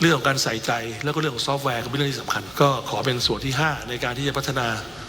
เรื่องของการใส่ใจแล้วก็เรื่องของซอฟต์แวร์ก็เป็นเรื่องที่สำคัญ ก็ขอเป็นส่วนที่ 5 ในการที่จะพัฒนา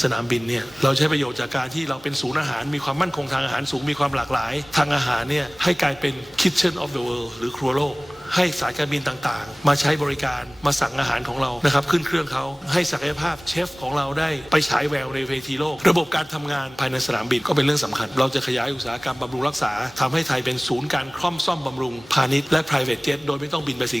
สนามบินเนี่ยเราใช้ประโยชน์จากการที่เราเป็นศูนย์อาหาร มีความมั่นคงทางอาหารสูงมีความหลากหลาย ทางอาหารเนี่ยให้กลายเป็น kitchen of the world หรือครัวโลก ให้สายการบินต่างๆ มาใช้บริการมาสั่งอาหารของเรานะครับขึ้นเครื่องเขาให้ศักยภาพเชฟของเราได้ไปฉายแววในเวทีโลก ระบบการทำงานภายในสนามบินก็เป็นเรื่องสำคัญ เราจะขยายอุตสาหกรรมบำรุงรักษาทำให้ไทยเป็นศูนย์การคล่อมซ่อมบำรุงพาณิชย์และ private jet โดยไม่ต้องบินไปสิ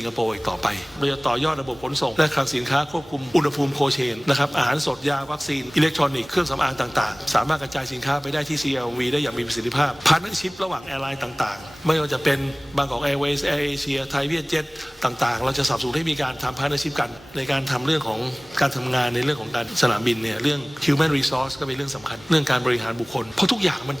งคโปร์อีกต่อไปเราจะต่อยอดระบบขนส่ง และคลังสินค้าควบคุมอุณหภูมิโคเชนนะครับอาหารสดยาวัคซีนอิเล็กทรอนิกส์เครื่องสำอางต่างๆ สามารถกระจายสินค้าไปได้ที่ CLV ได้อย่างมีประสิทธิภาพพาร์ทเนอร์ชิพระหว่างแอร์ไลน์ต่างๆ ไม่ว่าจะเป็นบางกอกแอร์เวย์แอร์เอเชียไทยเวียดเจ็ตต่างๆ เราจะสับสนุนให้มีการทำพาร์ทเนอร์ชิพกัน ในการทำเรื่องของการทำงานในเรื่องของการสนามบินเนี่ยเรื่อง human resource ก็เป็นเรื่องสำคัญ เรื่องการบริหารบุคคล เพราะทุกอย่างมัน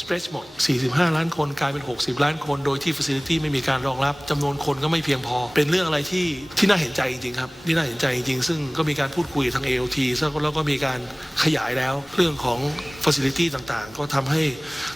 stretch หมด 45 ล้านคนกลายเป็น 60 ล้านคนโดยที่ facility ไม่มีการรองรับจำนวนคนก็ไม่เพียงพอ เป็นเรื่องอะไรที่ที่น่าเห็นใจจริงๆครับที่น่าเห็นใจจริงๆซึ่งก็มีการพูดคุยทาง AOT แล้วก็มีการขยายแล้วเรื่องของ facility ต่างๆ ก็ทำให้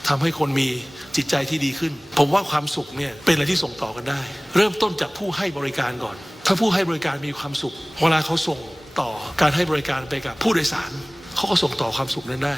ทำให้คนมีจิตใจที่ดีขึ้น ผมว่าความสุขเนี่ยเป็นอะไรที่ส่งต่อกันได้ เริ่มต้นจากผู้ให้บริการก่อน ถ้าผู้ให้บริการมีความสุข เวลาเขาส่งต่อการให้บริการไปกับผู้โดยสาร เขาก็ส่งต่อความสุขนั้นได้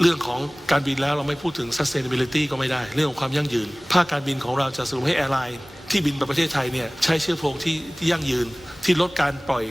เรื่องของการบินแล้วเราไม่พูดถึง sustainability ก็ไม่ได้ เรื่องของความยั่งยืน ภาคการบินของเราจะสรุปให้แอร์ไลน์ ที่บินไปประเทศไทยเนี่ยใช้เชื้อเพลิงที่ที่ยั่งยืน ที่ลดการปล่อย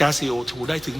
ก๊าซ CO2 ได้ถึง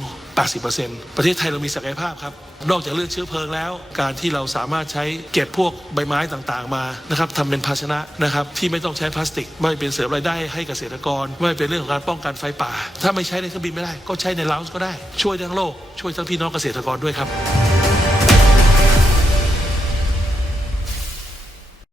80%ประเทศไทยเรามีศักยภาพครับ นอกจากเรื่องเชื้อเพลิงแล้ว การที่เราสามารถใช้เก็บพวกใบไม้ต่างๆมานะครับทำเป็นภาชนะนะครับที่ไม่ต้องใช้พลาสติก ไม่เป็นเสริมรายได้ให้เกษตรกร ไม่เป็นเรื่องของการป้องกันไฟป่า ถ้าไม่ใช้ในเครื่องบินไม่ได้ ก็ใช้ในลาวส์ก็ได้ช่วยทั้งโลกช่วยทั้งพี่น้องเกษตรกรด้วยครับ